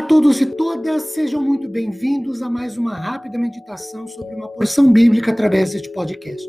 Olá a todos e todas, sejam muito bem-vindos a mais uma rápida meditação sobre uma porção bíblica através deste podcast.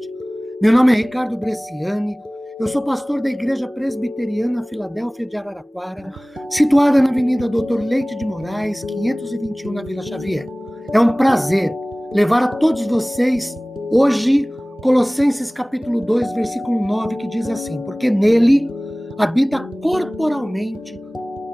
Meu nome é Ricardo Bresciani, eu sou pastor da Igreja Presbiteriana Filadélfia de Araraquara, situada na Avenida Doutor Leite de Moraes, 521, na Vila Xavier. É um prazer levar a todos vocês hoje Colossenses capítulo 2, versículo 9, que diz assim: Porque nele habita corporalmente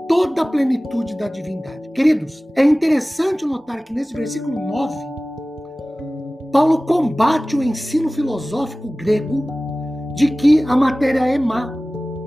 toda a plenitude da divindade. Queridos, é interessante notar que nesse versículo 9, Paulo combate o ensino filosófico grego de que a matéria é má,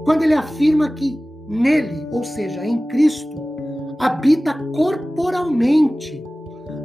quando ele afirma que nele, ou seja, em Cristo, habita corporalmente,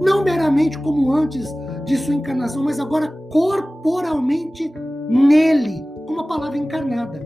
não meramente como antes de sua encarnação, mas agora corporalmente nele, como a palavra encarnada.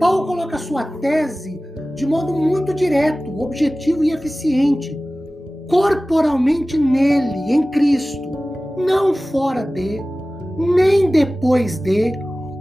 Paulo coloca sua tese de modo muito direto, objetivo e eficiente, corporalmente nele, em Cristo, não fora de, nem depois de,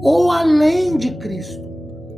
ou além de Cristo,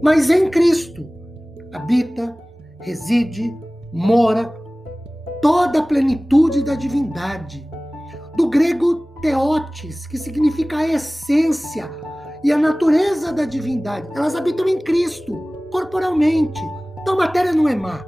mas em Cristo habita, reside, mora toda a plenitude da divindade. Do grego teotes, que significa a essência e a natureza da divindade. Elas habitam em Cristo, corporalmente, então matéria não é má.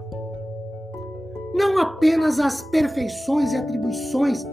Não apenas as perfeições e atribuições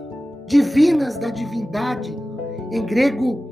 divinas da divindade, em grego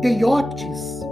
teiotes.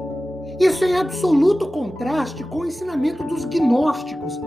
Isso é em absoluto contraste com o ensinamento dos gnósticos,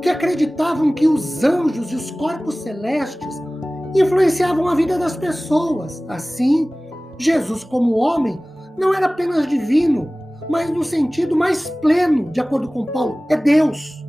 que acreditavam que os anjos e os corpos celestes influenciavam a vida das pessoas. Assim, Jesus, como homem, não era apenas divino, mas no sentido mais pleno, de acordo com Paulo, é Deus.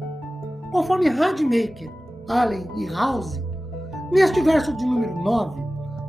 Conforme Radmacher, Allen e House, neste verso de número 9,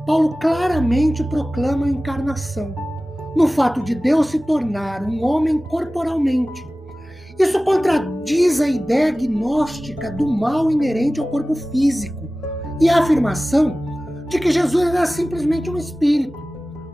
Paulo claramente proclama a encarnação, no fato de Deus se tornar um homem corporalmente. Isso contradiz a ideia gnóstica do mal inerente ao corpo físico e a afirmação de que Jesus era simplesmente um espírito.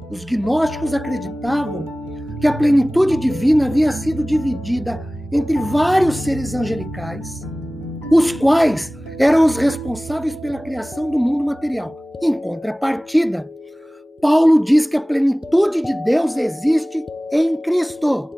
Os gnósticos acreditavam que a plenitude divina havia sido dividida entre vários seres angelicais, os quais eram os responsáveis pela criação do mundo material. Em contrapartida, Paulo diz que a plenitude de Deus existe em Cristo.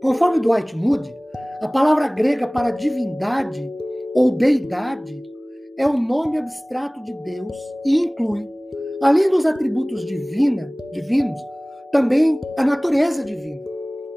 Conforme Dwight Moody, a palavra grega para divindade ou deidade é o nome abstrato de Deus e inclui, além dos atributos divina, divinos, também a natureza divina,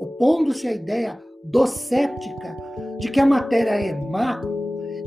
opondo-se à ideia docética de que a matéria é má,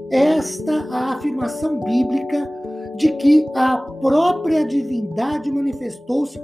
esta a afirmação bíblica de que a própria divindade manifestou-se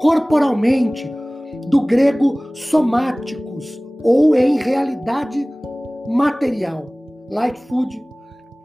corporalmente, do grego somáticos, ou em realidade material. Lightfoot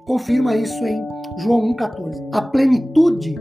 confirma isso em João 1,14. A plenitude,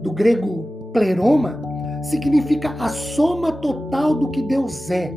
do grego pleroma, significa a soma total do que Deus é,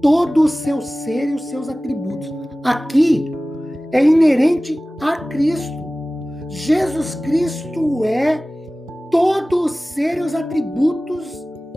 todo o seu ser e os seus atributos. Aqui é inerente a Cristo. Jesus Cristo é todo o ser e os atributos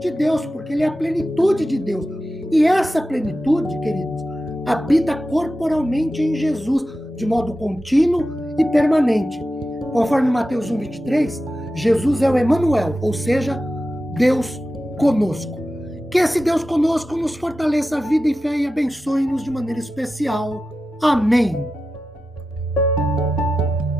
de Deus, porque ele é a plenitude de Deus. E essa plenitude, queridos, habita corporalmente em Jesus, de modo contínuo e permanente. Conforme Mateus 1:23, Jesus é o Emanuel, ou seja, Deus conosco. Que esse Deus conosco nos fortaleça a vida e fé e abençoe-nos de maneira especial. Amém.